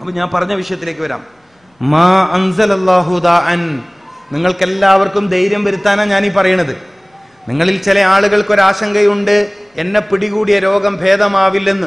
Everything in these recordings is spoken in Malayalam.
അപ്പൊ ഞാൻ പറഞ്ഞ വിഷയത്തിലേക്ക് വരാം. മാ അൻസലല്ലാഹു ദാഅൻ. നിങ്ങൾക്കെല്ലാവർക്കും ധൈര്യം വരുത്താനാണ് ഞാൻ ഈ പറയണത്. നിങ്ങളിൽ ചില ആളുകൾക്ക് ഒരു ആശങ്കയുണ്ട് എന്നെ പിടികൂടിയ രോഗം ഭേദമാവില്ലെന്ന്.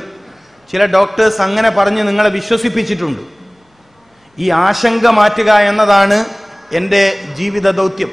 ചില ഡോക്ടേഴ്സ് അങ്ങനെ പറഞ്ഞ് നിങ്ങളെ വിശ്വസിപ്പിച്ചിട്ടുണ്ട്. ഈ ആശങ്ക മാറ്റുക എന്നതാണ് എന്റെ ജീവിത ദൗത്യം.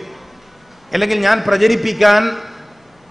അല്ലെങ്കിൽ ഞാൻ പ്രചരിപ്പിക്കാൻ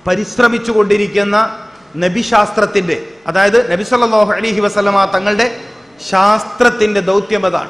പരിശ്രമിച്ചു കൊണ്ടിരിക്കുന്ന നബിശാസ്ത്രത്തിന്റെ അതായത് നബി സല്ലല്ലാഹു വസ്ലമ തങ്ങളുടെ ശാസ്ത്രത്തിന്റെ ദൗത്യം അതാണ്.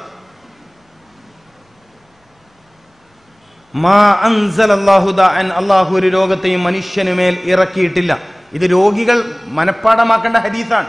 അള്ളാഹു ഒരു രോഗത്തെയും മനുഷ്യനുമേൽ ഇറക്കിയിട്ടില്ല. ഇത് രോഗികൾ മനഃപ്പാടമാക്കേണ്ട ഹദീസാണ്.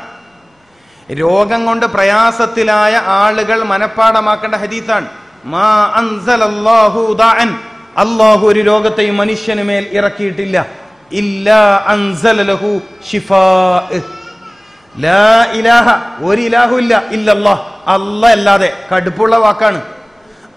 രോഗം കൊണ്ട് പ്രയാസത്തിലായ ആളുകൾ മനഃപ്പാടമാക്കേണ്ട ഹദീസാണ്. മാ ദാഅൻ അല്ലാഹു ഒരു രോഗത്തെയും മനുഷ്യനുമേൽ ഇറക്കിയിട്ടില്ല. ഇല്ലാ അൻസല ലഹു ഷിഫാ ലാ ഇലാഹ ഒരു ഇലാഹു ഇല്ല ഇല്ലല്ലാഹ്. അല്ല അല്ലാതെ കടുപ്പുള്ള വാക്കാണ്.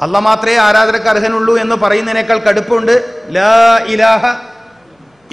അല്ല മാത്രമേ ആരാധനക്ക് അർഹനുള്ളൂ എന്ന് പറയുന്നതിനേക്കാൾ കടുപ്പുണ്ട് ലാ ഇലാഹ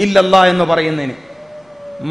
ഇല്ലല്ലാ എന്ന് പറയുന്നതിന്.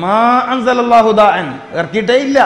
മാ അൻസലല്ലാഹു ദാഅൻ ഇറക്കിയിട്ടേ ഇല്ല.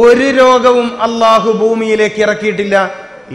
ഒരു രോഗവും അള്ളാഹു ഭൂമിയിലേക്ക് ഇറക്കിയിട്ടില്ല.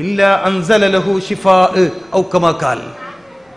ഇല്ല അൻസല ലഹു ഷിഫാ ഔ കമാ ഖാൽ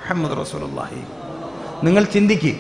മുഹമ്മദ് റസൂലുള്ളാഹി. നിങ്ങൾ ചിന്തിക്ക്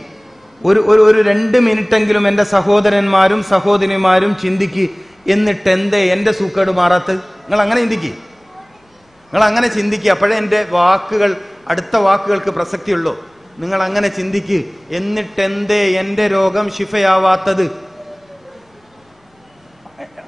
ഒരു ഒരു ഒരു രണ്ട് മിനിറ്റെങ്കിലും എന്റെ സഹോദരന്മാരും സഹോദരിമാരും ചിന്തിക്ക്. എന്നിട്ട് എന്തേ എന്റെ സൂക്കേട് മാറാത്ത നിങ്ങൾ അങ്ങനെ ചിന്തിക്ക്. നിങ്ങൾ അങ്ങനെ ചിന്തിക്ക്. അപ്പോഴേ എന്റെ വാക്കുകൾ അടുത്ത വാക്കുകൾക്ക് പ്രസക്തിയുള്ളൂ. നിങ്ങൾ അങ്ങനെ ചിന്തിക്ക്. എന്നിട്ട് എന്തേ എന്റെ രോഗം ശിഫയാവാത്തത്?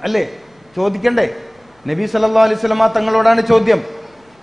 അല്ലേ? ചോദിക്കണ്ടേ? നബി സല്ലാ അലൈഹി സ്വലമ തങ്ങളോടാണ് ചോദ്യം.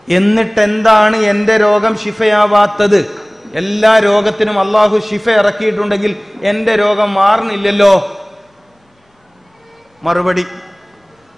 എന്നിട്ടെന്താണ് എന്റെ രോഗം ശിഫയാവാത്തത്? എല്ലാ രോഗത്തിനും അള്ളാഹു ശിഫ ഇറക്കിയിട്ടുണ്ടെങ്കിൽ എന്റെ രോഗം മാറുന്നില്ലല്ലോ. മറുപടി.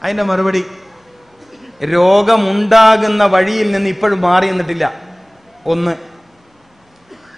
അതിന്റെ മറുപടി രോഗമുണ്ടാകുന്ന വഴിയിൽ നിന്ന് ഇപ്പോഴും മാറി നിന്നിട്ടില്ല. ഒന്ന്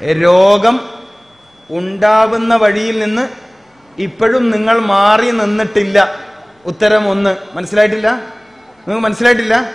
രോഗം ഉണ്ടാവുന്ന വഴിയിൽ നിന്ന് ഇപ്പോഴും നിങ്ങൾ മാറി നിന്നിട്ടില്ല. ഉത്തരം ഒന്ന് മനസ്സിലായിട്ടില്ല? നിങ്ങൾ മനസ്സിലായിട്ടില്ല?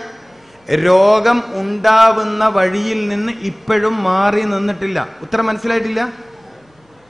രോഗം ഉണ്ടാവുന്ന വഴിയിൽ നിന്ന് ഇപ്പോഴും മാറി നിന്നിട്ടില്ല. ഉത്തരം മനസ്സിലായിട്ടില്ല?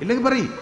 ഇല്ലെങ്കിൽ പറയും.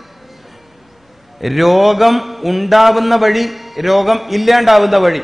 രോഗം ഉണ്ടാവുന്ന വഴി രോഗം ഇല്ലാണ്ടാവുന്ന വഴി.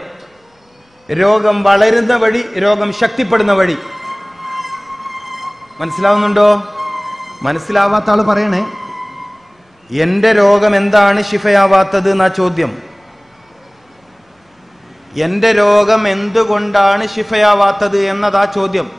രോഗം വളരുന്ന വഴി രോഗം ശക്തിപ്പെടുന്ന വഴി. മനസ്സിലാവുന്നുണ്ടോ? മനസ്സിലാവാത്ത ആൾ പറയണേ. എന്റെ രോഗം എന്താണ് ശിഫയാവാത്തത് എന്നാ ചോദ്യം. എന്റെ രോഗം എന്തുകൊണ്ടാണ് ശിഫയാവാത്തത് എന്നതാ ചോദ്യം.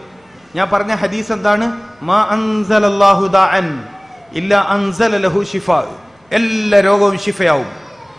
ഞാൻ പറഞ്ഞ ഹദീസ് എന്താണ്? മാ അൻസലല്ലാഹു അൻസല ലഹു എല്ലാ രോഗവും ശിഫയാവും.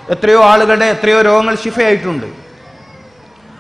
എത്രയോ ആളുകളുടെ എത്രയോ രോഗങ്ങൾ ശിഫയായിട്ടുണ്ട്.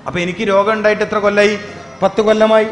അപ്പൊ എനിക്ക് രോഗം ഉണ്ടായിട്ട് എത്ര കൊല്ലമായി പത്ത് കൊല്ലമായി.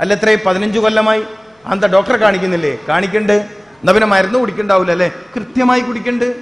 അല്ല എത്രയും പതിനഞ്ച് കൊല്ലമായി. അന്താ ഡോക്ടറെ കാണിക്കുന്നില്ലേ? കാണിക്കണ്ട്. എന്നാ പിന്നെ മരുന്ന് കുടിക്കണ്ടാവില്ല അല്ലേ കൃത്യമായി കുടിക്കണ്ട്.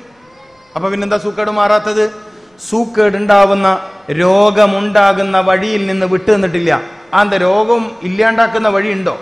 അപ്പൊ പിന്നെന്താ സൂക്കേട് മാറാത്തത്? സൂക്കേട് ഉണ്ടാവുന്ന രോഗമുണ്ടാകുന്ന വഴിയിൽ നിന്ന് വിട്ടു നിന്നിട്ടില്ല. അന്ത രോഗം ഇല്ലാണ്ടാക്കുന്ന വഴിയുണ്ടോ?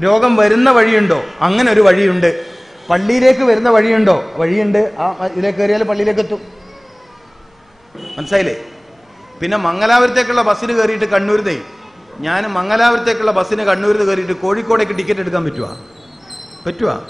രോഗം വരുന്ന വഴിയുണ്ടോ? അങ്ങനെ ഒരു വഴിയുണ്ട്. പള്ളിയിലേക്ക് വരുന്ന വഴിയുണ്ടോ? വഴിയുണ്ട്. ആ ഇതിലേക്ക് കയറിയാൽ പള്ളിയിലേക്ക് എത്തും. മനസ്സിലായില്ലേ? പിന്നെ മംഗലാപുരത്തേക്കുള്ള ബസ്സിന് കയറിയിട്ട് കണ്ണൂരിന്നേ ഞാൻ മംഗലാപുരത്തേക്കുള്ള ബസ്സിന് കണ്ണൂരിൽ കയറിയിട്ട് കോഴിക്കോടേക്ക് ടിക്കറ്റ് എടുക്കാൻ പറ്റുമോ പറ്റുമോ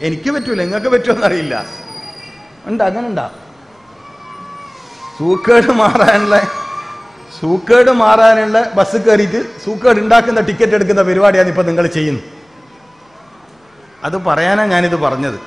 എനിക്ക് പറ്റൂല. നിങ്ങൾക്ക് പറ്റുമോ എന്നറിയില്ല ഉണ്ട്? അങ്ങനെ ഉണ്ടാ സൂക്കേട് മാറാനുള്ള സൂക്കേട് മാറാനുള്ള ബസ് കയറിയിട്ട് സൂക്കേട് ഉണ്ടാക്കുന്ന ടിക്കറ്റ് എടുക്കുന്ന പരിപാടിയാണ് ഇപ്പൊ നിങ്ങൾ ചെയ്യുന്നത്. അത് പറയാനാ ഞാനിത് പറഞ്ഞത്.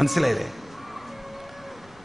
മനസ്സിലായില്ലേ?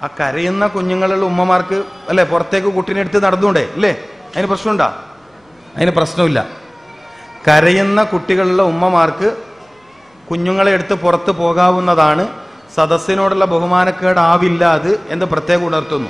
ആ കരയുന്ന കുഞ്ഞുങ്ങളുള്ള ഉമ്മമാർക്ക് അല്ലെ പുറത്തേക്ക് കുട്ടീനെ എടുത്ത് നടന്നുകൂടെ? അല്ലേ അതിന് പ്രശ്നമുണ്ടാ? അതിന് പ്രശ്നമില്ല. കരയുന്ന കുട്ടികളുള്ള ഉമ്മമാർക്ക് കുഞ്ഞുങ്ങളെ എടുത്ത് പുറത്ത് പോകാവുന്നതാണ് സദസ്സിനോടുള്ള ബഹുമാനക്കേടാവില്ല അത് എന്ന് പ്രത്യേകം ഉണർത്തുന്നു.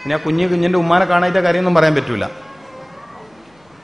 പിന്നെ ആ കുഞ്ഞു കുഞ്ഞിന്റെ ഉമ്മാനെ കാണാത്ത കാര്യമൊന്നും പറയാൻ പറ്റൂല.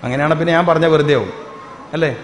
അങ്ങനെയാണ് പിന്നെ ഞാൻ പറഞ്ഞ വെറുതെ ആവും. അല്ലേ?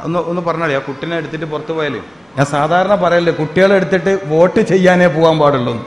ഒന്ന് ഒന്ന് പറഞ്ഞാലേ ആ കുട്ടീനെ എടുത്തിട്ട് പുറത്തു പോയാലേ? ഞാൻ സാധാരണ പറയല്ലേ കുട്ടികളെ എടുത്തിട്ട് വോട്ട് ചെയ്യാനേ പോകാൻ പാടുള്ളൂ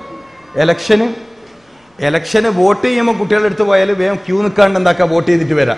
എലക്ഷന് എലക്ഷന് വോട്ട് ചെയ്യുമ്പോൾ കുട്ടികളെ എടുത്ത് പോയാൽ വേഗം ക്യൂ നിൽക്കാണ്ട് എന്താക്കാ വോട്ട് ചെയ്തിട്ട് വരാം.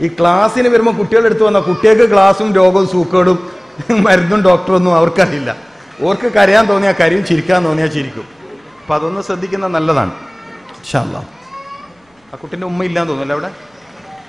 ഈ ക്ലാസ്സിന് വരുമ്പോൾ കുട്ടികളെടുത്ത് വന്നാൽ കുട്ടികൾക്ക് ക്ലാസ്സും രോഗവും സൂക്കേടും മരുന്നും ഡോക്ടറൊന്നും അവർക്കറിയില്ല. ഓർക്ക് കരയാൻ തോന്നിയാൽ കരയും ചിരിക്കാൻ തോന്നിയാൽ ചിരിക്കും. അപ്പം അതൊന്ന് ശ്രദ്ധിക്കുന്ന നല്ലതാണ്. ഷാല്ല ആ കുട്ടിന്റെ ഉമ്മ ഇല്ലാന്ന് തോന്നുന്നല്ലേ അവിടെ?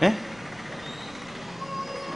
ഏ?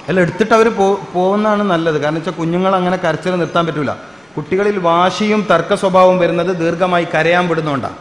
അല്ല എടുത്തിട്ട് അവർ പോകുന്നതാണ് നല്ലത്. കാരണം വെച്ചാൽ കുഞ്ഞുങ്ങൾ അങ്ങനെ കരച്ചിൽ നിർത്താൻ പറ്റൂല. കുട്ടികളിൽ വാശിയും തർക്ക സ്വഭാവവും വരുന്നത് ദീർഘമായി കരയാൻ വിടുന്നോണ്ടാണ്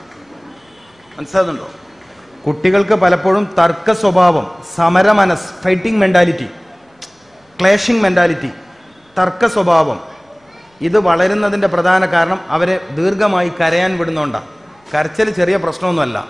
മനസ്സിലാകുന്നുണ്ടോ കുട്ടികൾക്ക് പലപ്പോഴും തർക്ക സ്വഭാവം സമര മനസ് ഫൈറ്റിംഗ് മെന്റാലിറ്റി ക്ലേഷിംഗ് മെന്റാലിറ്റി തർക്ക സ്വഭാവം ഇത് വളരുന്നതിന്റെ പ്രധാന കാരണം അവരെ ദീർഘമായി കരയാൻ വിടുന്നോണ്ടാണ് കരച്ചൽ ചെറിയ പ്രശ്നമൊന്നുമല്ല.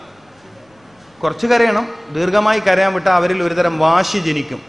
കുറച്ച് കരയണം. ദീർഘമായി കരയാൻ വിട്ടാൽ അവരിൽ ഒരുതരം വാശി ജനിക്കും.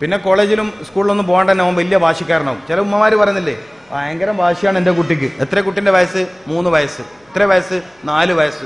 പിന്നെ കോളേജിലും സ്കൂളിലൊന്നും പോകേണ്ട തന്നെ അവൻ വലിയ വാശിക്കാരനാവും. ചില ഉമ്മമാർ പറയുന്നില്ലേ ഭയങ്കര വാശിയാണ് എന്റെ കുട്ടിക്ക്. എത്ര കുട്ടിന്റെ വയസ്സ്? മൂന്ന് വയസ്സ്. എത്ര വയസ്സ്? നാല് വയസ്സ്.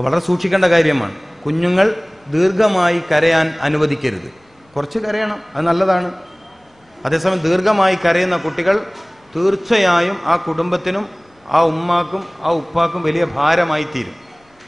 വളരെ സൂക്ഷിക്കേണ്ട കാര്യമാണ്. കുഞ്ഞുങ്ങൾ ദീർഘമായി കരയാൻ അനുവദിക്കരുത്. കുറച്ച് കരയണം. അത് നല്ലതാണ്. അതേസമയം ദീർഘമായി കരയുന്ന കുട്ടികൾ തീർച്ചയായും ആ കുടുംബത്തിനും ആ ഉമ്മാക്കും ആ ഉപ്പാക്കും വലിയ ഭാരമായി തീരും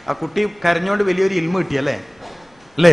ആ കുട്ടി കരഞ്ഞോണ്ട് വലിയൊരു ഇൽമ കിട്ടി അല്ലേ? അല്ലേ?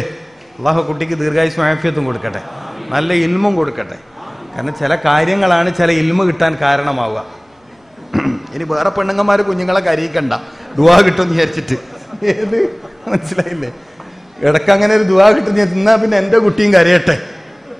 അള്ളാഹു കുട്ടിക്ക് ദീർഘായുസ് മാഫിയത്തും കൊടുക്കട്ടെ. നല്ല ഇൽമും കൊടുക്കട്ടെ. കാരണം ചില കാര്യങ്ങളാണ് ചില ഇൽമ കിട്ടാൻ കാരണമാവുക. ഇനി വേറെ പെണ്ണുങ്ങന്മാർ കുഞ്ഞുങ്ങളെ കരയിക്കണ്ട. ദുവാ കിട്ടുമെന്ന് വിചാരിച്ചിട്ട്. ഏത്? മനസ്സിലായില്ലേ? ഇടയ്ക്ക് അങ്ങനെ ഒരു ദുവാ കിട്ടുന്ന എന്നാ പിന്നെ എന്റെ കുട്ടിയും കരയട്ടെ.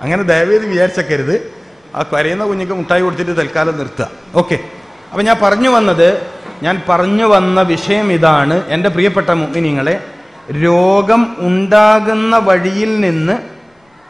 അങ്ങനെ ദയവേത് വിചാരിച്ചേക്കരുത്. ആ കരയുന്ന കുഞ്ഞിക്ക് മുട്ടായി കൊടുത്തിട്ട് തൽക്കാലം നിർത്തുക. ഓക്കെ അപ്പം ഞാൻ പറഞ്ഞു വന്നത് ഞാൻ പറഞ്ഞു വന്ന വിഷയം ഇതാണ്. എന്റെ പ്രിയപ്പെട്ട മുഗ്നിങ്ങളെ രോഗം ഉണ്ടാകുന്ന വഴിയിൽ നിന്ന്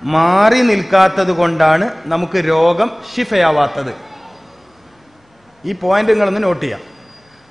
മാറി നിൽക്കാത്തത് കൊണ്ടാണ് നമുക്ക് രോഗം ഷിഫയാവാത്തത് ഈ പോയിന്റ് നിങ്ങളൊന്ന് നോട്ട് ചെയ്യാം.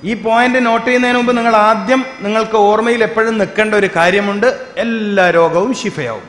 ഈ പോയിന്റ് നോട്ട് ചെയ്യുന്നതിന് മുമ്പ് നിങ്ങൾ ആദ്യം നിങ്ങൾക്ക് ഓർമ്മയിൽ എപ്പോഴും നിൽക്കേണ്ട ഒരു കാര്യമുണ്ട്. എല്ലാ രോഗവും ശിഫയാവും.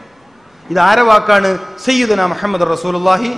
ഇത് ആരെ വാക്കാണ്? സയ്യിദുന മുഹമ്മദ് റസൂലുള്ളാഹി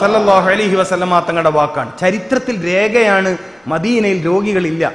സല്ലല്ലാഹു അലഹി വസല്ലമ തങ്ങളുടെ വാക്കാണ്. ചരിത്രത്തിൽ രേഖയാണ് മദീനയിൽ രോഗികളില്ല.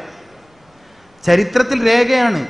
ചരിത്രത്തിൽ രേഖയാണ്.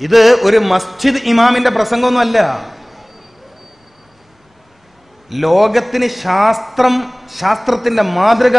ഇത് ഒരു മസ്ജിദ് ഇമാമിന്റെ പ്രസംഗമൊന്നുമല്ല. ലോകത്തിന് ശാസ്ത്രം ശാസ്ത്രത്തിന്റെ മാതൃക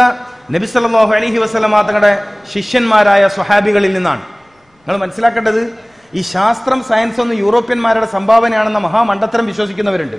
നബി സല്ലാഹു അലഹി വസല്ലമ തങ്ങളുടെ ശിഷ്യന്മാരായ സ്വഹാബികളിൽ നിന്നാണ്. നിങ്ങൾ മനസ്സിലാക്കേണ്ടത് ഈ ശാസ്ത്രം സയൻസ് ഒന്ന് യൂറോപ്യന്മാരുടെ സംഭാവനയാണെന്ന മഹാമണ്ഡത്തരം വിശ്വസിക്കുന്നവരുണ്ട്.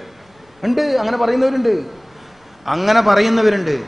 ഉണ്ട് അങ്ങനെ പറയുന്നവരുണ്ട്. അങ്ങനെ പറയുന്നവരുണ്ട്.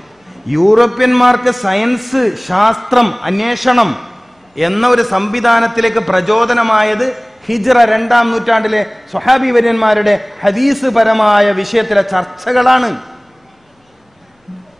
യൂറോപ്യന്മാർക്ക് സയൻസ് ശാസ്ത്രം അന്വേഷണം എന്ന ഒരു സംവിധാനത്തിലേക്ക് പ്രചോദനമായത് ഹിജ്റ രണ്ടാം നൂറ്റാണ്ടിലെ സ്വഹാബി വര്യന്മാരുടെ ഹദീസ് പരമായ വിഷയത്തിലെ ചർച്ചകളാണ്.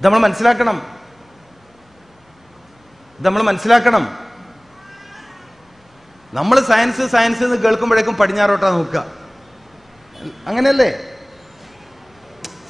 നമ്മൾ മനസ്സിലാക്കണം. നമ്മൾ മനസ്സിലാക്കണം. നമ്മൾ സയൻസ് സയൻസ് എന്ന് കേൾക്കുമ്പോഴേക്കും പടിഞ്ഞാറോട്ടാ നോക്കുക. അങ്ങനെയല്ലേ?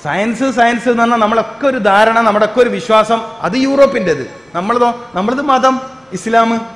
സയൻസ് സയൻസ് എന്ന് പറഞ്ഞാൽ നമ്മളൊക്കെ ഒരു ധാരണ നമ്മുടെ ഒക്കെ ഒരു വിശ്വാസം. അത് യൂറോപ്പിന്റെത്. നമ്മളതോ നമ്മളത് മതം ഇസ്ലാം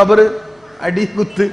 കബർ അടി കുത്ത്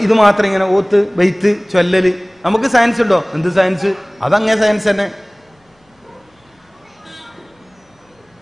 ഇത് മാത്രം ഇങ്ങനെ ഓത്ത് വെയ്ത്ത് ചൊല്ലല്. നമുക്ക് സയൻസ് ഉണ്ടോ? എന്ത് സയൻസ് അതങ്ങേ സയൻസ് തന്നെ.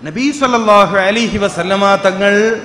നബീ സല്ലല്ലാഹു അലിഹി വസല്ലമ തങ്ങൾ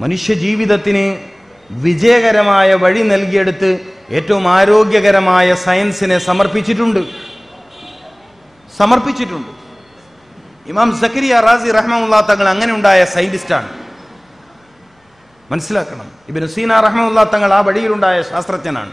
മനുഷ്യ ജീവിതത്തിന് വിജയകരമായ വഴി നൽകിയെടുത്ത് ഏറ്റവും ആരോഗ്യകരമായ സയൻസിനെ സമർപ്പിച്ചിട്ടുണ്ട്. സമർപ്പിച്ചിട്ടുണ്ട്. ഇമാം സക്കരിയ റാസി റഹ്മുല്ലാ തങ്ങൾ അങ്ങനെ ഉണ്ടായ സയന്റിസ്റ്റാണ് മനസ്സിലാക്കണം. ഇബിന് സീന റഹ്മുല്ലാ തങ്ങൾ ആ വഴിയിലുണ്ടായ ശാസ്ത്രജ്ഞനാണ്.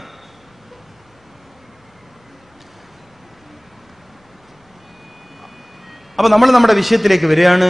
അപ്പൊ നമ്മൾ നമ്മുടെ വിഷയത്തിലേക്ക് വരികയാണ്.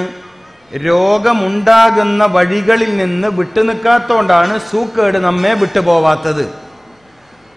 രോഗമുണ്ടാകുന്ന വഴികളിൽ നിന്ന് വിട്ടുനിൽക്കാത്തോണ്ടാണ് സൂക്കേട് നമ്മെ വിട്ടുപോവാത്തത്.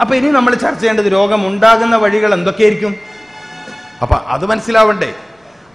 അപ്പൊ ഇനി നമ്മൾ ചർച്ച ചെയ്യേണ്ടത് രോഗമുണ്ടാകുന്ന വഴികൾ എന്തൊക്കെയായിരിക്കും? അപ്പൊ അത് മനസ്സിലാവണ്ടേ?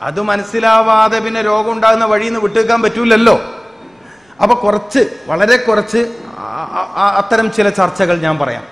അത് മനസ്സിലാവാതെ പിന്നെ രോഗം ഉണ്ടാകുന്ന വഴിയിൽ നിന്ന് വിട്ടുവെക്കാൻ പറ്റൂലല്ലോ. അപ്പൊ കുറച്ച് വളരെ കുറച്ച് അത്തരം ചില ചർച്ചകൾ ഞാൻ പറയാം.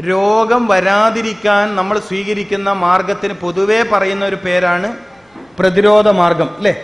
രോഗം വരാതിരിക്കാൻ നമ്മൾ സ്വീകരിക്കുന്ന മാർഗത്തിന് പൊതുവേ പറയുന്ന ഒരു പേരാണ് പ്രതിരോധ മാർഗം അല്ലേ?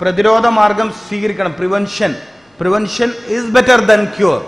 പ്രതിരോധ മാർഗം സ്വീകരിക്കണം prevention prevention is better than cure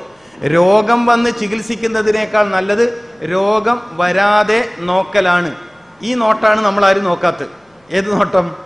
രോഗം വന്ന് ചികിത്സിക്കുന്നതിനേക്കാൾ നല്ലത് രോഗം വരാതെ നോക്കലാണ്. ഈ നോട്ടാണ് നമ്മൾ ആരും നോക്കാത്തത്. ഏത് നോട്ടം?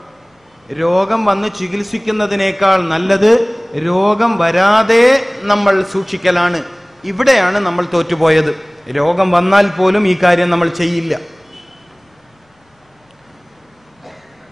രോഗം വന്ന് ചികിത്സിക്കുന്നതിനേക്കാൾ നല്ലത് രോഗം വരാതെ നമ്മൾ സൂക്ഷിക്കലാണ്. ഇവിടെയാണ് നമ്മൾ തോറ്റുപോയത്. രോഗം വന്നാൽ പോലും ഈ കാര്യം നമ്മൾ ചെയ്യില്ല.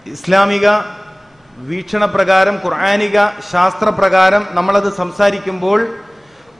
ഇസ്ലാമിക വീക്ഷണപ്രകാരം ഖുർആാനിക ശാസ്ത്രപ്രകാരം നമ്മളത് സംസാരിക്കുമ്പോൾ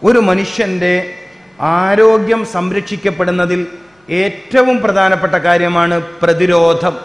ഒരു മനുഷ്യന്റെ ആരോഗ്യം സംരക്ഷിക്കപ്പെടുന്നതിൽ ഏറ്റവും പ്രധാനപ്പെട്ട കാര്യമാണ് പ്രതിരോധം.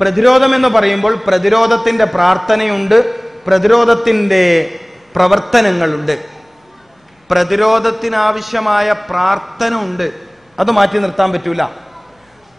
പ്രതിരോധം എന്ന് പറയുമ്പോൾ പ്രതിരോധത്തിന്റെ പ്രാർത്ഥനയുണ്ട് പ്രതിരോധത്തിന്റെ പ്രവർത്തനങ്ങളുണ്ട്. പ്രതിരോധത്തിനാവശ്യമായ പ്രാർത്ഥന ഉണ്ട് അത് മാറ്റി നിർത്താൻ പറ്റൂല.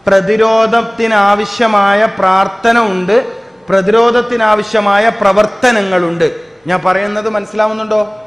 പ്രതിരോധത്തിനാവശ്യമായ പ്രാർത്ഥന ഉണ്ട് പ്രതിരോധത്തിനാവശ്യമായ പ്രവർത്തനങ്ങളുണ്ട്. ഞാൻ പറയുന്നത് മനസ്സിലാവുന്നുണ്ടോ?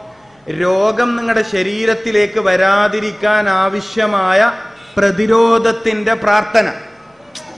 രോഗം നിങ്ങളുടെ ശരീരത്തിലേക്ക് വരാതിരിക്കാൻ ആവശ്യമായ പ്രതിരോധത്തിന്റെ പ്രാർത്ഥന.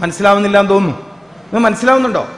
മനസ്സിലാവുന്നില്ല എന്ന് തോന്നുന്നു. മനസ്സിലാവുന്നുണ്ടോ?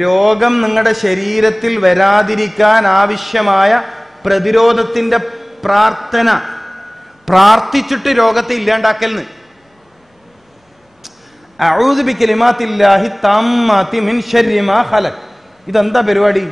രോഗം നിങ്ങളുടെ ശരീരത്തിൽ വരാതിരിക്കാൻ ആവശ്യമായ പ്രതിരോധത്തിന്റെ പ്രാർത്ഥന. പ്രാർത്ഥിച്ചിട്ട് രോഗത്തെ ഖലഖ്. ഇതെന്താ പരിപാടി?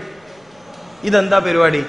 ഇതെന്താ പരിപാടി?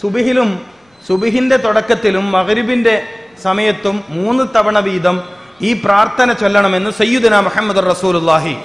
സുബിഹിലും സുബിഹിന്റെ തുടക്കത്തിലും മഗ്രിബിന്റെ സമയത്തും മൂന്ന് തവണ വീതം ഈ പ്രാർത്ഥന ചൊല്ലണമെന്ന് സയ്യുദന മുഹമ്മദ് റസൂലുള്ളാഹി.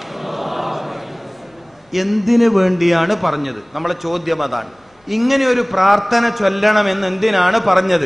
എന്തിനു വേണ്ടിയാണ് പറഞ്ഞത്? നമ്മളെ ചോദ്യം അതാണ്. ഇങ്ങനെ ഒരു പ്രാർത്ഥന ചൊല്ലണമെന്ന് എന്തിനാണ് പറഞ്ഞത്?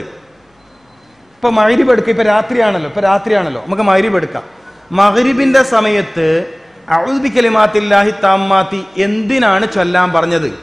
ഇപ്പൊ എടുക്കുക ഇപ്പൊ രാത്രിയാണല്ലോ ഇപ്പൊ രാത്രിയാണല്ലോ. നമുക്ക് മഗ്രിബ് എടുക്കാം. മഗ്രിബിന്റെ സമയത്ത് ഔദ്ബിക്കലിമാത്തില്ലാഹി താമാത്തി എന്തിനാണ് ചൊല്ലാൻ പറഞ്ഞത്?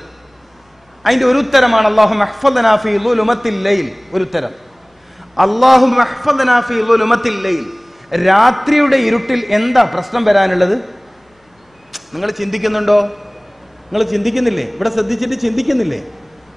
അതിന്റെ ഒരു ഉത്തരമാണ് അള്ളാഹു മഹ്ഫദനാഫി ഒരു ഉത്തരം. അള്ളാഹു മഹ്ഫദനാഫി രാത്രിയുടെ ഇരുട്ടിൽ എന്താ പ്രശ്നം വരാനുള്ളത്? നിങ്ങൾ ചിന്തിക്കുന്നുണ്ടോ? നിങ്ങൾ ചിന്തിക്കുന്നില്ലേ? ഇവിടെ ശ്രദ്ധിച്ചിട്ട് ചിന്തിക്കുന്നില്ലേ?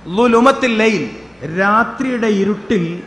ലുലുമത്തില്ലയിൽ രാത്രിയുടെ ഇരുട്ടിൽ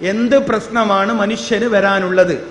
എന്ത് പ്രശ്നമാണ് മനുഷ്യന് വരാനുള്ളത്?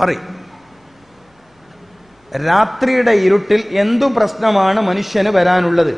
പറയും. രാത്രിയുടെ ഇരുട്ടിൽ എന്തു പ്രശ്നമാണ് മനുഷ്യന് വരാനുള്ളത്?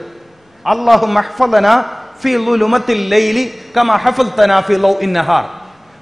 അള്ളാഹു മഹ്ഫദന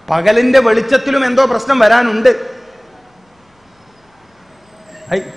പകലിന്റെ വെളിച്ചത്തിലും എന്തോ പ്രശ്നം വരാനുണ്ട്.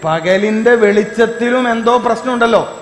പകലിന്റെ വെളിച്ചത്തിലും എന്തോ പ്രശ്നമുണ്ടല്ലോ.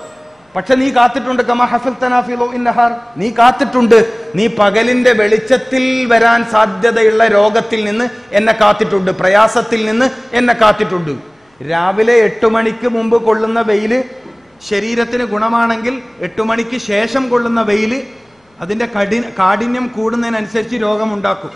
പക്ഷെ നീ കാത്തിട്ടുണ്ട് കമ ഹഫൽ തനാഫിലോ ഇന്നഹാർ നീ കാത്തിട്ടുണ്ട്. നീ പകലിന്റെ വെളിച്ചത്തിൽ വരാൻ സാധ്യതയുള്ള രോഗത്തിൽ നിന്ന് എന്നെ കാത്തിട്ടുണ്ട്. പ്രയാസത്തിൽ നിന്ന് എന്നെ കാത്തിട്ടുണ്ട്. രാവിലെ എട്ടു മണിക്ക് മുമ്പ് കൊള്ളുന്ന വെയിൽ ശരീരത്തിന് ഗുണമാണെങ്കിൽ എട്ടു മണിക്ക് ശേഷം കൊള്ളുന്ന വെയിൽ അതിന്റെ കഠിന കാഠിന്യം കൂടുന്നതിനനുസരിച്ച് രോഗമുണ്ടാക്കും.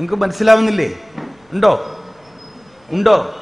നിങ്ങൾക്ക് മനസ്സിലാവുന്നില്ലേ? ഉണ്ടോ? ഉണ്ടോ?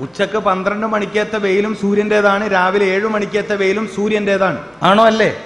ഉച്ചയ്ക്ക് പന്ത്രണ്ട് മണിക്കേത്ത വെയിലും സൂര്യന്റെതാണ്. രാവിലെ ഏഴ് മണിക്കേത്ത വെയിലും സൂര്യന്റെതാണ്. ആണോ അല്ലേ?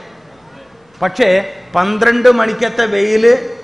പക്ഷേ പന്ത്രണ്ട് മണിക്കത്തെ വെയിൽ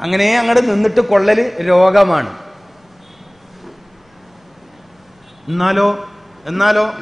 അങ്ങനെ അങ്ങോട്ട് നിന്നിട്ട് കൊള്ളൽ രോഗമാണ്. എന്നാലോ? എന്നാലോ?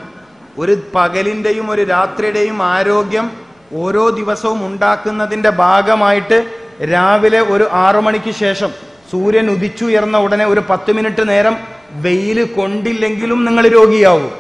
ഒരു പകലിന്റെയും ഒരു രാത്രിയുടെയും ആരോഗ്യം ഓരോ ദിവസവും ഉണ്ടാക്കുന്നതിന്റെ ഭാഗമായിട്ട് രാവിലെ ഒരു ആറു മണിക്ക് ശേഷം സൂര്യൻ ഉദിച്ചുയർന്ന ഉടനെ ഒരു പത്ത് മിനിറ്റ് നേരം വെയിൽ കൊണ്ടില്ലെങ്കിലും നിങ്ങൾ രോഗിയാവും.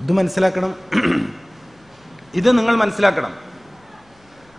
ഇത് മനസ്സിലാക്കണം. ഇത് നിങ്ങൾ മനസ്സിലാക്കണം.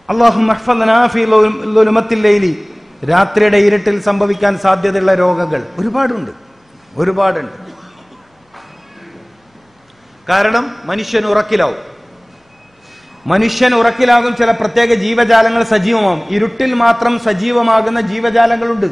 അള്ളാഹുലൈലി രാത്രിയുടെ ഇരുട്ടിൽ സംഭവിക്കാൻ സാധ്യതയുള്ള രോഗങ്ങൾ ഒരുപാടുണ്ട്. ഒരുപാടുണ്ട്. കാരണം മനുഷ്യൻ ഉറക്കിലാവും. മനുഷ്യൻ ഉറക്കിലാകും ചില പ്രത്യേക ജീവജാലങ്ങൾ സജീവമാവും. ഇരുട്ടിൽ മാത്രം സജീവമാകുന്ന ജീവജാലങ്ങളുണ്ട്.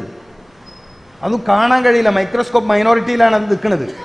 അത് കാണാൻ കഴിയില്ല. മൈക്രോസ്കോപ്പ് മൈനോറിറ്റിയിലാണ് അത് നിൽക്കുന്നത്.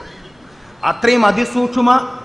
അത്രയും അതിസൂക്ഷ്മ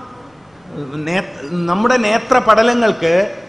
നമ്മുടെ നേത്ര പടലങ്ങൾക്ക്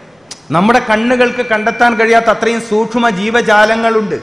നമ്മുടെ കണ്ണുകൾക്ക് കണ്ടെത്താൻ കഴിയാത്ത അത്രയും സൂക്ഷ്മ ജീവജാലങ്ങളുണ്ട്.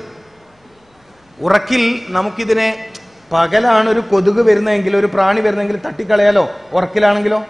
ഉറക്കിൽ നമുക്കിതിനെ പകലാണ് ഒരു കൊതുക് വരുന്നതെങ്കിൽ ഒരു പ്രാണി വരുന്നെങ്കിൽ തട്ടിക്കളയാലോ? ഉറക്കിലാണെങ്കിലോ?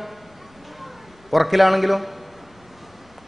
ഉറക്കിലാണെങ്കിലോ?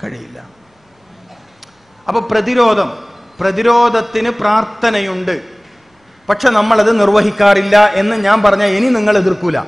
കഴിയില്ല. അപ്പൊ പ്രതിരോധം. പ്രതിരോധത്തിന് പ്രാർത്ഥനയുണ്ട്. പക്ഷെ നമ്മളത് നിർവഹിക്കാറില്ല എന്ന് ഞാൻ പറഞ്ഞ ഇനി നിങ്ങൾ എതിർക്കൂല.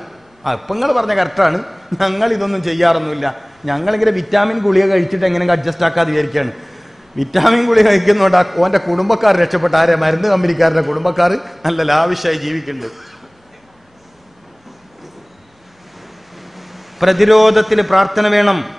ആ ഇപ്പൊ നിങ്ങൾ പറഞ്ഞ കറക്റ്റാണ് ഞങ്ങൾ ഇതൊന്നും ചെയ്യാറൊന്നുമില്ല. ഞങ്ങളിങ്ങനെ വിറ്റാമിൻ ഗുളിക കഴിച്ചിട്ട് എങ്ങനെ അഡ്ജസ്റ്റ് ആക്കാതെ വിചാരിക്കുകയാണ് വിറ്റാമിൻ ഗുളിക കഴിക്കുന്നതുകൊണ്ട് ഓന്റെ കുടുംബക്കാർ രക്ഷപ്പെട്ട ആരെ? മരുന്ന് കമ്പനിക്കാരുടെ കുടുംബക്കാർ നല്ല ലാവിഷായി ജീവിക്കുന്നുണ്ട്. പ്രതിരോധത്തിന് പ്രാർത്ഥന വേണം.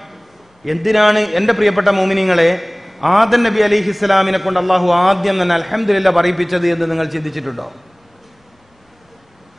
എന്തിനാണ് എന്റെ പ്രിയപ്പെട്ട മോമിനിങ്ങളെ ആദൻ നബി അലിഹി ഇസ്ലാമിനെ കൊണ്ട് അള്ളാഹു ആദ്യം തന്നെ അലഹമില്ല പറയിപ്പിച്ചത് എന്ന് നിങ്ങൾ ചിന്തിച്ചിട്ടുണ്ടോ?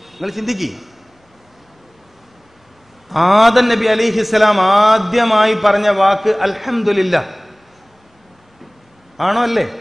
നിങ്ങൾ ചിന്തിക്കി. ആദൻ നബി അലിഹിസ്സലാം ആദ്യമായി പറഞ്ഞ വാക്ക് അൽഹമില്ല ആണോ അല്ലേ?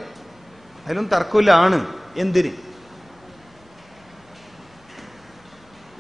അതിലും തർക്കമില്ല ആണ്. എന്തിന്?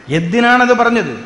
എന്തിനാണത് പറഞ്ഞത്?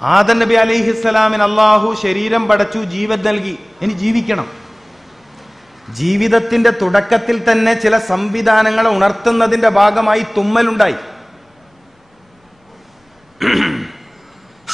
ആദൻ നബി അലിഹിസ്സലാമിന് അള്ളാഹു ശരീരം പടച്ചു ജീവൻ നൽകി. ഇനി ജീവിക്കണം. ജീവിതത്തിന്റെ തുടക്കത്തിൽ തന്നെ ചില സംവിധാനങ്ങളെ ഉണർത്തുന്നതിന്റെ ഭാഗമായി തുമ്മലുണ്ടായി.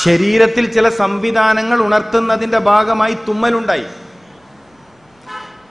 ശരീരത്തിൽ ചില സംവിധാനങ്ങൾ ഉണർത്തുന്നതിന്റെ ഭാഗമായി തുമ്മലുണ്ടായി.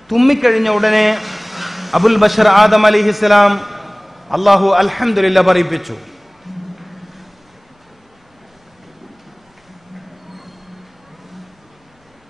തുമ്മിക്കഴിഞ്ഞ ഉടനെ അബുൽ ബഷർ ആദം അലിഹിസ്ലാം അള്ളാഹു അൽഹംദുലില്ല പറയിപ്പിച്ചു.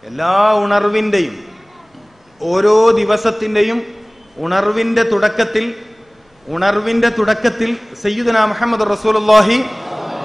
എല്ലാ ഉണർവിന്റെയും ഓരോ ദിവസത്തിന്റെയും ഉണർവിന്റെ തുടക്കത്തിൽ ഉണർവിന്റെ തുടക്കത്തിൽ സയ്യുദന മുഹമ്മദ് റസൂലുള്ളാഹി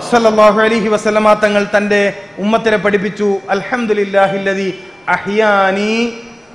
സല്ലല്ലാഹു അലൈഹി വസല്ലമ തങ്ങൾ തന്റെ ഉമ്മത്തിനെ പഠിപ്പിച്ചു. അൽഹംദുലില്ലാഹില്ലദി അഹ്യാനി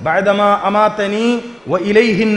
ബഅദമാ അമാതനി വ ഇലൈഹിൻ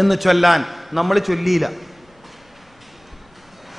എന്ന് ചൊല്ലാൻ നമ്മൾ ചൊല്ലിയില്ല.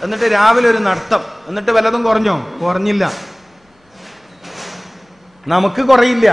എന്നിട്ട് രാവിലെ ഒരു നടത്തം എന്നിട്ട് വല്ലതും കുറഞ്ഞോ? കുറഞ്ഞില്ല. നമുക്ക് കുറയില്ല.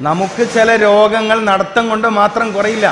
നമുക്ക് ചില രോഗങ്ങൾ നടത്തം കൊണ്ട് മാത്രം കുറയില്ല.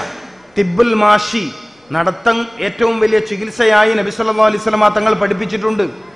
തിബുൽ മാഷി നടത്തം ഏറ്റവും വലിയ ചികിത്സയായി നബിസ്വല്ലാ അലൈഹി തങ്ങൾ പഠിപ്പിച്ചിട്ടുണ്ട്.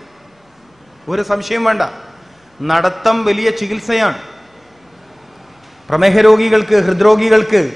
ഒരു സംശയം വേണ്ട. നടത്തം വലിയ ചികിത്സയാണ്. പ്രമേഹ രോഗികൾക്ക് ഹൃദ്രോഗികൾക്ക്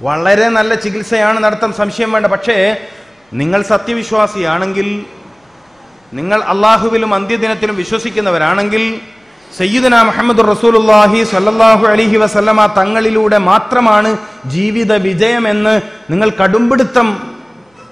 വളരെ നല്ല ചികിത്സയാണ് നടത്തം സംശയം വേണ്ട. പക്ഷേ നിങ്ങൾ സത്യവിശ്വാസിയാണെങ്കിൽ നിങ്ങൾ അള്ളാഹുവിലും അന്ത്യദിനത്തിലും വിശ്വസിക്കുന്നവരാണെങ്കിൽ സയ്യിദന മുഹമ്മദ് റസൂലുള്ളാഹി സല്ലാഹു അലൈഹി വസല്ലമ തങ്ങളിലൂടെ മാത്രമാണ് ജീവിത വിജയമെന്ന് നിങ്ങൾ കടുംപിടുത്തം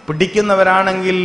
പിടിക്കുന്നവരാണെങ്കിൽ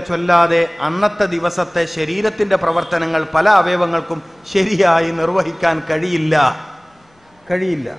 ചൊല്ലാതെ അന്നത്തെ ദിവസത്തെ ശരീരത്തിന്റെ പ്രവർത്തനങ്ങൾ പല അവയവങ്ങൾക്കും ശരിയായി നിർവഹിക്കാൻ കഴിയില്ല. കഴിയില്ല.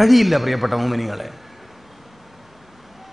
കഴിയില്ല പ്രിയപ്പെട്ട മോമിനികളെ.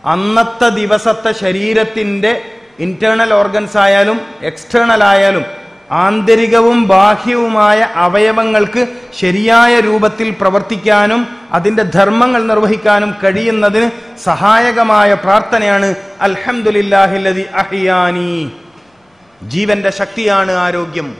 അന്നത്തെ ദിവസത്തെ ശരീരത്തിന്റെ ഇന്റേണൽ ഓർഗൻസ് ആയാലും എക്സ്റ്റേണൽ ആയാലും ആന്തരികവും ബാഹ്യവുമായ അവയവങ്ങൾക്ക് ശരിയായ രൂപത്തിൽ പ്രവർത്തിക്കാനും അതിന്റെ ധർമ്മങ്ങൾ നിർവഹിക്കാനും കഴിയുന്നതിന് സഹായകമായ പ്രാർത്ഥനയാണ് അൽഹമുല്ലാഹില്ലതി അഹിയാനി. ജീവന്റെ ശക്തിയാണ് ആരോഗ്യം.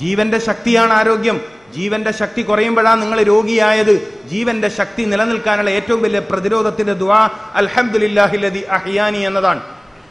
ജീവന്റെ ശക്തിയാണ് ആരോഗ്യം. ജീവന്റെ ശക്തി കുറയുമ്പോഴാണ് നിങ്ങൾ രോഗിയായത്. ജീവന്റെ ശക്തി നിലനിൽക്കാനുള്ള ഏറ്റവും വലിയ പ്രതിരോധത്തിന്റെ ദുആ അൽഹമുല്ലാഹില്ലതി അഹിയാനി എന്നതാണ്.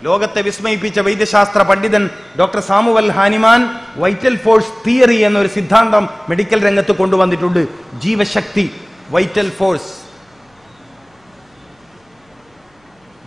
ലോകത്തെ വിസ്മയിപ്പിച്ച വൈദ്യശാസ്ത്ര പണ്ഡിതൻ doctor Samuel Hahnemann vital force theory എന്നൊരു സിദ്ധാന്തം മെഡിക്കൽ രംഗത്ത് കൊണ്ടുവന്നിട്ടുണ്ട്. ജീവശക്തി. വൈറ്റൽ ഫോഴ്സ്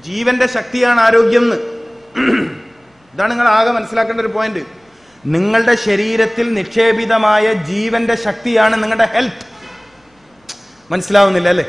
ജീവന്റെ ശക്തിയാണ് ആരോഗ്യം എന്ന്. ഇതാണ് നിങ്ങൾ ആകെ മനസ്സിലാക്കേണ്ട ഒരു പോയിന്റ് നിങ്ങളുടെ ശരീരത്തിൽ നിക്ഷേപിതമായ ജീവന്റെ ശക്തിയാണ് നിങ്ങളുടെ ഹെൽത്ത് മനസ്സിലാവുന്നില്ല അല്ലേ?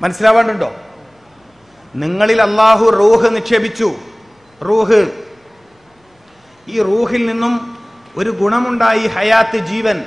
മനസ്സിലാവാണ്ടുണ്ടോ? നിങ്ങളിൽ അള്ളാഹു റൂഹ് നിക്ഷേപിച്ചു. റൂഹ്. ഈ റൂഹിൽ നിന്നും ഒരു ഗുണമുണ്ടായി ഹയാത്ത് ജീവൻ.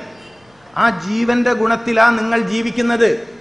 ആ ജീവന്റെ ഗുണത്തിലാ നിങ്ങൾ ജീവിക്കുന്നത്.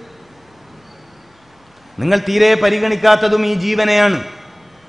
നിങ്ങൾ തീരെ പരിഗണിക്കാത്തതും ഈ ജീവനെയാണ്.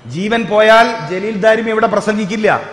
ജീവൻ പോയാൽ ജലീൽ ദാരിമി ഇവിടെ പ്രസംഗിക്കില്ല.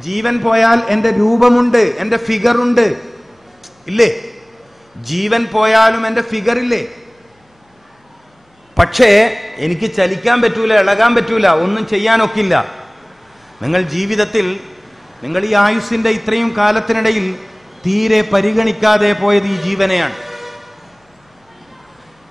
ജീവൻ പോയാൽ എന്റെ രൂപമുണ്ട് എന്റെ ഉണ്ട്. ഇല്ലേ? ജീവൻ പോയാലും എന്റെ ഫിഗർ ഇല്ലേ? പക്ഷേ എനിക്ക് ചലിക്കാൻ പറ്റൂല ഇളകാൻ പറ്റൂല ഒന്നും ചെയ്യാനൊക്കില്ല. നിങ്ങൾ ജീവിതത്തിൽ നിങ്ങൾ ഈ ആയുസ്സിന്റെ ഇത്രയും കാലത്തിനിടയിൽ തീരെ പരിഗണിക്കാതെ പോയത് ഈ ജീവനെയാണ്.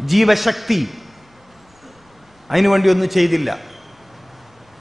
ജീവശക്തി അതിനുവേണ്ടി ഒന്നും ചെയ്തില്ല.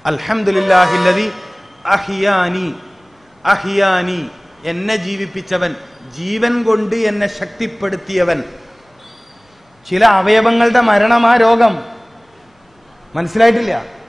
അൽഹംദുലില്ലാഹില്ലതി അഹിയാനി അഹിയാനി എന്നെ ജീവിപ്പിച്ചവൻ ജീവൻ കൊണ്ട് എന്നെ ശക്തിപ്പെടുത്തിയവൻ. ചില അവയവങ്ങളുടെ മരണമാ രോഗം. മനസ്സിലായിട്ടില്ല?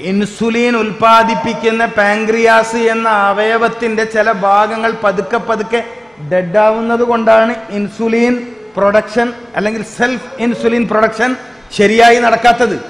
ഇൻസുലിൻ ഉൽപ്പാദിപ്പിക്കുന്ന പാങ്ക്രിയാസ് എന്ന അവയവത്തിന്റെ ചില ഭാഗങ്ങൾ പതുക്കെ പതുക്കെ ഡെഡ് ആവുന്നത് കൊണ്ടാണ് ഇൻസുലിൻ പ്രൊഡക്ഷൻ അല്ലെങ്കിൽ സെൽഫ് ഇൻസുലിൻ പ്രൊഡക്ഷൻ ശരിയായി നടക്കാത്തത്.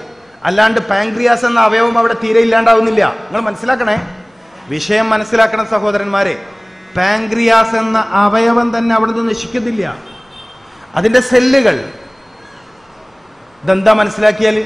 അല്ലാണ്ട് പാങ്ക്രിയാസ് എന്ന അവയവം അവിടെ തീരെ ഇല്ലാണ്ടാവുന്നില്ല. നിങ്ങൾ മനസ്സിലാക്കണേ? വിഷയം മനസ്സിലാക്കണം സഹോദരന്മാരെ. പാങ്ക്രിയാസ് എന്ന അവയവം തന്നെ അവിടെ നിന്ന് നശിക്കുന്നില്ല. അതിന്റെ സെല്ലുകൾ ഇതെന്താ മനസ്സിലാക്കിയാൽ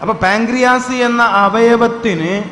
അപ്പൊ പാങ്ക്രിയാസ് എന്ന അവയവത്തിന്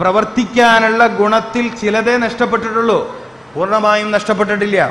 പ്രവർത്തിക്കാനുള്ള ഗുണത്തിൽ ചിലതേ നഷ്ടപ്പെട്ടിട്ടുള്ളൂ. പൂർണമായും നഷ്ടപ്പെട്ടിട്ടില്ല.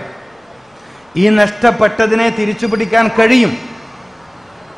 ഈ നഷ്ടപ്പെട്ടതിനെ തിരിച്ചു പിടിക്കാൻ കഴിയും.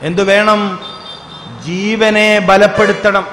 എന്തു വേണം? ജീവനെ ബലപ്പെടുത്തണം.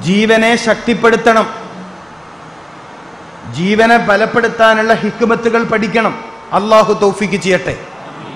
ജീവനെ ശക്തിപ്പെടുത്തണം. ജീവനെ ബലപ്പെടുത്താനുള്ള ഹിക്കുമത്തുകൾ പഠിക്കണം. അള്ളാഹു തൗഫിക്ക് ചെയ്യട്ടെ.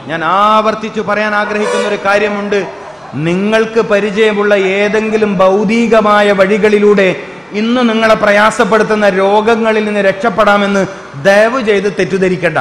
ഞാൻ ആവർത്തിച്ചു പറയാൻ ആഗ്രഹിക്കുന്ന ഒരു കാര്യമുണ്ട്. നിങ്ങൾക്ക് പരിചയമുള്ള ഏതെങ്കിലും ഭൗതികമായ വഴികളിലൂടെ ഇന്ന് നിങ്ങളെ പ്രയാസപ്പെടുത്തുന്ന രോഗങ്ങളിൽ നിന്ന് രക്ഷപ്പെടാമെന്ന് ദയവ് ചെയ്ത് തെറ്റിദ്ധരിക്കണ്ട.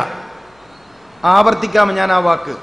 ആവർത്തിക്കാം ഞാൻ ആ വാക്ക്?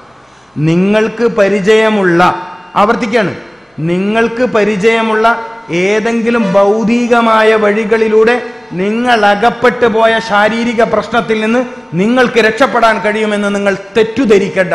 നിങ്ങൾക്ക് പരിചയമുള്ള ആവർത്തിക്കാണ്. നിങ്ങൾക്ക് പരിചയമുള്ള ഏതെങ്കിലും ഭൗതികമായ വഴികളിലൂടെ നിങ്ങൾ അകപ്പെട്ടു പോയ ശാരീരിക പ്രശ്നത്തിൽ നിന്ന് നിങ്ങൾക്ക് രക്ഷപ്പെടാൻ കഴിയുമെന്ന് നിങ്ങൾ തെറ്റുധരിക്കണ്ട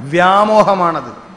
വ്യാമോഹമാണത്.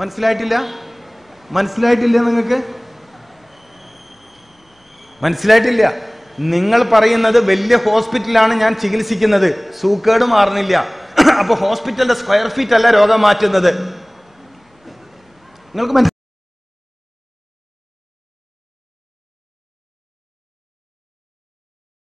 മനസ്സിലായിട്ടില്ല? മനസ്സിലായിട്ടില്ല നിങ്ങൾക്ക്? മനസ്സിലായിട്ടില്ല. നിങ്ങൾ പറയുന്നത് വലിയ ഹോസ്പിറ്റലാണ് ഞാൻ ചികിത്സിക്കുന്നത്. സൂക്കേട് മാറുന്നില്ല. അപ്പൊ ഹോസ്പിറ്റലിന്റെ സ്ക്വയർ ഫീറ്റ് അല്ല രോഗം മാറ്റുന്നത്. നിങ്ങൾക്ക് മനസ്സിലായി